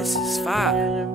This is fire.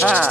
Ah.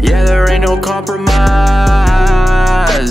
Yeah, there ain't no compromise.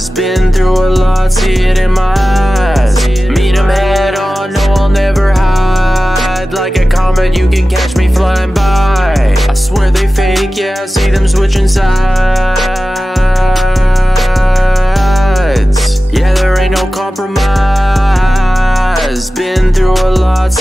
Been through a lot, see it in my eyes. Meet 'em head on, no, I'll never hide. Like a comet, you can catch me flying by. I swear they fake, yeah, I see them switching sides.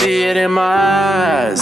See it in my eyes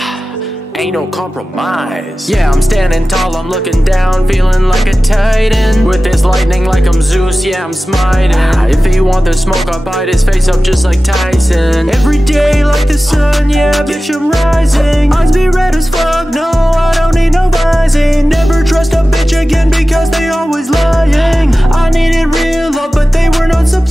ain't no compromise. Yeah, I'm standing tall, I'm looking down, feeling like a titan. With this lightning like I'm Zeus, yeah, I'm smiting. If he want the smoke, I'll bite his face up just like Tyson. Every day like the sun, yeah, bitch, I'm rising. Eyes be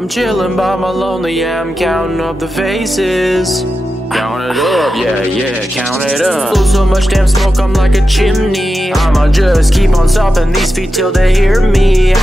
I'm chillin' by my lonely, yeah, I'm counting up the faces. Count it up, yeah, yeah, count it up. Blow so much damn smoke, I'm like a chimney. I'ma just keep on stomping these feet till they hear me.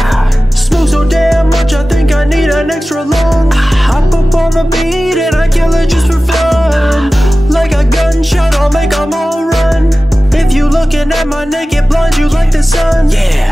Smoke so damn much, I think I need an extra lung. Hop up on the beat and I kill it just for fun. Like a gunshot, I'll make them all run. If you looking at my naked blind, you like the sun. Yeah.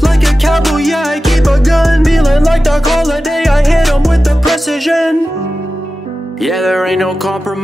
Like a cowboy, yeah, I keep a gun. Feeling like Holliday, I hit them with the precision. Yeah, there ain't no compromise.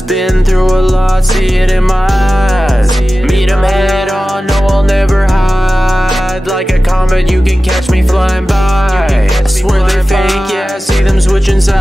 Been through a lot, see it in my eyes. Meet 'em head on, no, I'll never hide. Like a comet, you can catch me flying by. Swear they're fake, yeah, see them switching sides.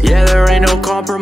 Yeah, there ain't no compromise.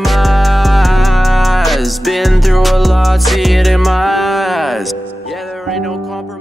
Been through a lot, see it in my eyes. There ain't no compromise.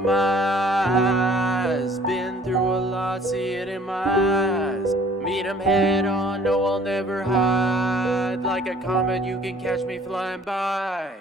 Been through a lot, see it in my eyes. Meet 'em head on, no, I'll never hide. Like a comet, you can catch me flying by.